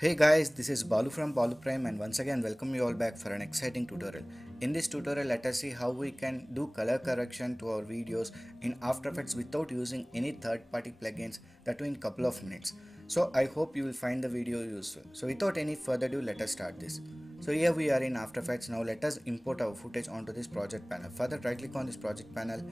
Hey guys, this is Balu from Balu Prime and once again welcome you all back for an exciting tutorial. In this tutorial let us see how we can do color correction to our videos in After Effects without using any third party plugins that too in couple of minutes. So I hope you will find the video useful. So without any further ado let us start this. So here we are in After Effects now let us import our footage onto this project panel. Further right click on this project panel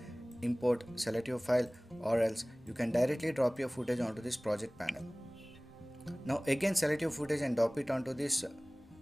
import select your file or else you can directly drop your footage onto this project panel. Now again select your footage and drop it onto this uh,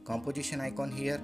composition icon here.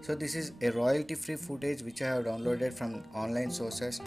So this is a royalty free footage which I have downloaded from online sources.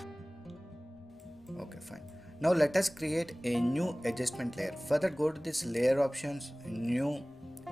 Okay fine. Now let us create a new adjustment layer. Further go to this layer options, new,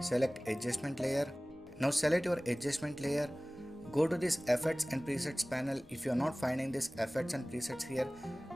select adjustment layer. Now select your adjustment layer go to this effects and presets panel if you are not finding this effects and presets here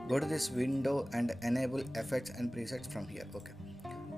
go to this window and enable effects and presets from here okay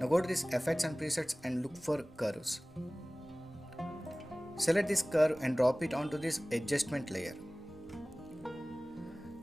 now go to this effects and presets and look for curves. Select this curve and drop it onto this adjustment layer.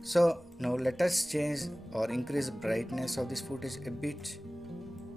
So now let us change or increase brightness of this footage a bit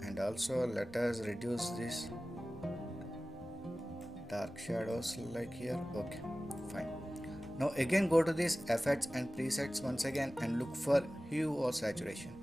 and also let us reduce this dark shadows like here. Okay fine. Now again go to this effects and presets once again and look for hue or saturation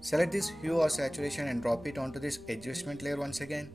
select this hue or saturation and drop it onto this adjustment layer once again.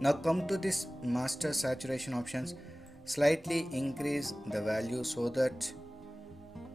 Now come to this master saturation options. Slightly increase the value so that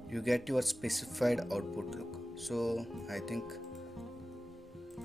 you get your specified output look. So i think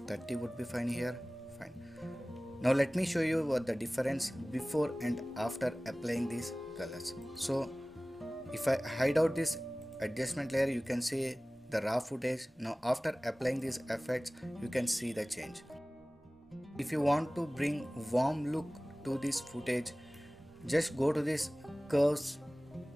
30 would be fine here. Fine. Now let me show you what the difference before and after applying these colors. So if i hide out this adjustment layer you can see the raw footage. Now after applying these effects you can see the change. If you want to bring warm look to this footage just go to this curves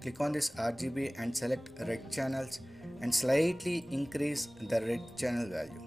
click on this RGB and select red channels and slightly increase the red channel value.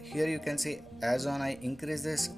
Here you can see as on I increase this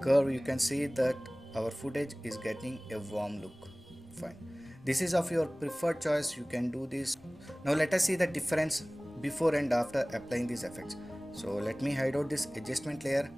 curve you can see that our footage is getting a warm look. Fine. This is of your preferred choice. You can do this now let us see the difference before and after applying these effects. So let me hide out this adjustment layer.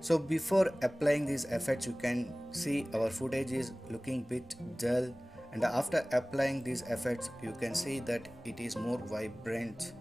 So before applying these effects you can see our footage is looking bit dull. And after applying these effects you can see that it is more vibrant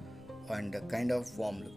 and kind of warm look.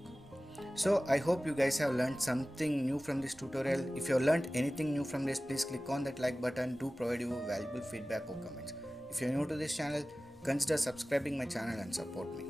So i hope you guys have learned something new from this tutorial. If you have learned anything new from this please click on that like button. To provide you valuable feedback or comments. If you're new to this channel consider subscribing my channel and support me.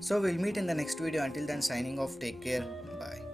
So we'll meet in the next video. Until then signing off. Take care. Bye